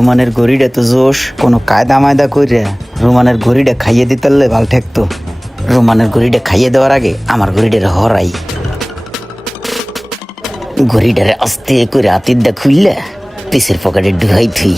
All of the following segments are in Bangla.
রুমানের গড়িটা তো জোশ, কোনো কায়দা মায়দা কইরা রুমানের গড়িটা খাইয়ে দিতে ভালো ঠেকতো। রুমানের গড়িটা খাইয়ে দেওয়ার আগে আমার গড়িটারে হরাই। গড়িটারে আস্তে করে আতিরটা খুললে পিসের পকেটে ঢুকাই থুই।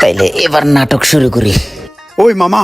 তাইলে এবার নাটক শুরু করি। ওই মামা,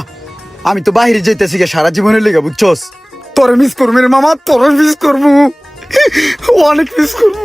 আমি তো বাইরে যাইতেছি গে সারা জীবনের লেগে, বুঝছস? তোরে মিস করব মামা, তোরে মিস করব। অনেক মিস করব।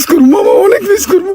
মিস করব মামা অনেক মিস করব।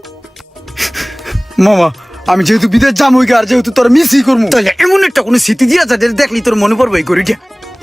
মামা আমি যেহেতু বিদেশ যাব আর যেহেতু তোর মিসই করব। তাহলে এমন একটা কোনো স্মৃতি দিয়া যাদের দেখলি তোর মনে পড়ব এই ঘড়িটা।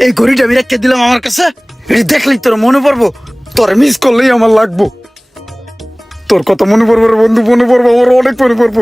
এই ঘড়িটা আমি রেখে দিলাম আমার কাছে এটা দেখলি তোর মনে পড়ব। তোর মিস করলেই আমার লাগবো। তোর কত মনে পড়ব রে বন্ধু মনে পড়ব আমার অনেক মনে পড়ব।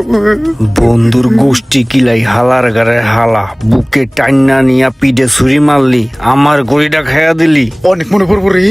বন্ধুর গোষ্ঠী কিলাই হালার গারে হালা বুকে টান্না নিয়া পিঠে ছুরি মারলি আমার গড়িটা খাইয়া দিলি। অনেক মনে পড়ব রে।